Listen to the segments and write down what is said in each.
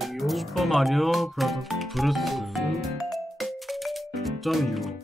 슈퍼 마리오 브라더 브루스 점 U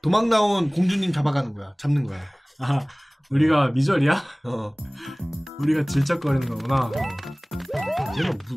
도망 나온 공주님 잡아가는 거야. 잡는 거야. 아 우리가 미절이야? 어. 우리가 질척거리는 거구나 뭐,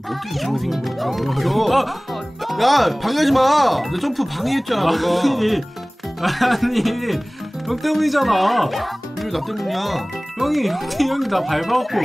어떻게 이상하게 생긴 거야? 아, 야, 야, 방해하지 마. 내 점프 방해했잖아, 너가. 아니 아니 형 때문이잖아 왜나 때문이야? 형이 형이 형이 나 밟아갖고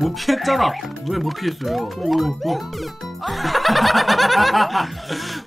못 피했잖아 왜 못 피했어요? 오, 오.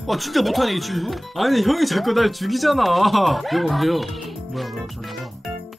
아, 진짜 못하네, 이 친구? 아니 형이 자꾸 날 죽이잖아 내가 언제요? 뭐야 뭐야 저리가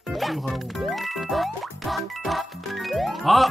이리로 가라고 아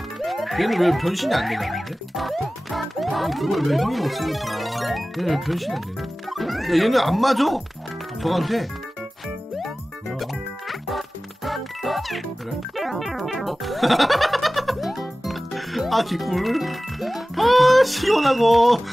얘는 왜 변신이 안 되냐는데? 아니 그걸 왜 형이 없으니까 얘는 왜 변신이 안 되냐? 야, 얘는 안 맞아. 저한테. 그래? 어? 아, 개꿀. 아, 시원하고.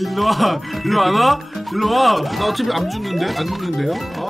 일로 와 일로 안 와? 일로 와 나 어차피 안 죽는데? 안 죽는데요? 아.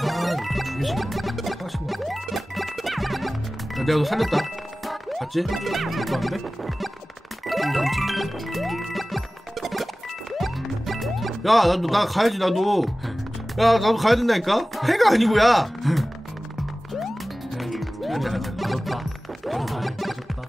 아. 야, 내가 너 살렸다. 봤지? 돼? 야, 나도, 나 가야지, 나도. 야, 나도 가야 된다니까? 해가 아니고야. 가자, 가자. 가졌다 아이 가졌다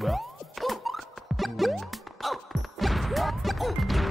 뭐야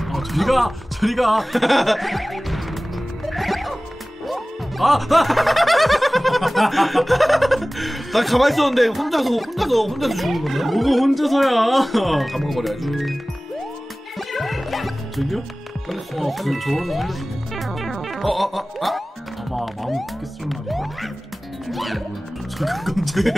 아 저리가 저리가 아, 아! 나 가만히 있었는데 혼자서, 혼자서, 혼자서 죽는 거냐? 뭐고 혼자서야 다 먹어버려야지. 저기요? 어, 그 저어서 살려주네 어, 어, 어, 아. 아마 마음 깊게 쓰는 말이야 잠깐 깜짝이야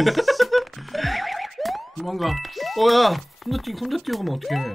도망가 어, 야. 혼자 뛰, 혼자 뛰어가면 어떡해.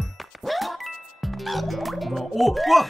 뭐, 오! 와!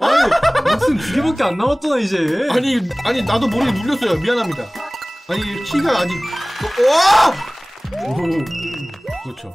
아니 목숨 두 개밖에 안 남았잖아 이제 아니, 아니, 나도 모르게 눌렸어요. 미안합니다. 아니, 키가. 어, 와! 오 그렇죠.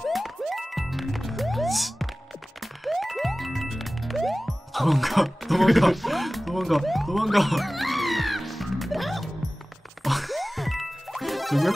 도망가 도망가 도망가 도망가 저기요?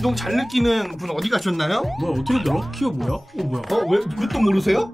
이동 잘 느끼는 분 어디 가셨나요? 뭐야 어떻게? 키가 뭐야? 어 뭐야? 어, 왜, 그것도 모르세요?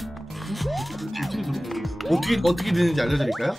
어떻게? 어떻게, 되는지 알려드릴까요? 어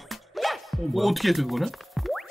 어, 뭐야? 어떻게 했어, 그거는?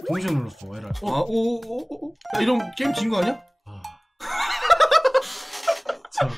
동시에 눌렀어 에라 아, 오, 오, 오, 오. 야, 이런 게임 진 거 아니야? 아. 자,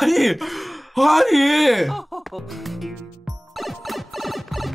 아니, 아니.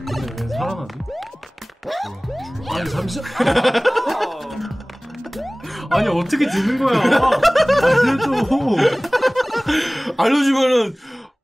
근데 왜 살아나지? 아니 잠시 아니 어떻게 되는 거야? 알려줘. 알려주면은,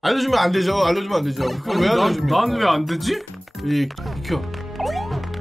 알려주면 안 되죠. 알려주면 안 되죠. 그걸 왜 알려줍니까? 난왜 안 되지? 이, 비켜.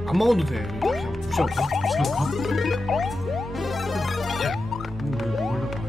안 먹어도 돼. 그냥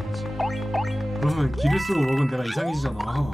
하지? 그러면 기를 쓰고 먹은 내가 이상해지잖아.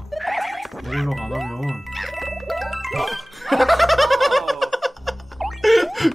먹으려고 안 하면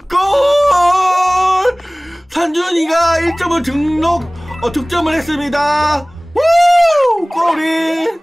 골! 산준이가 1점을 등록, 어, 득점을 했습니다. 우! 골이!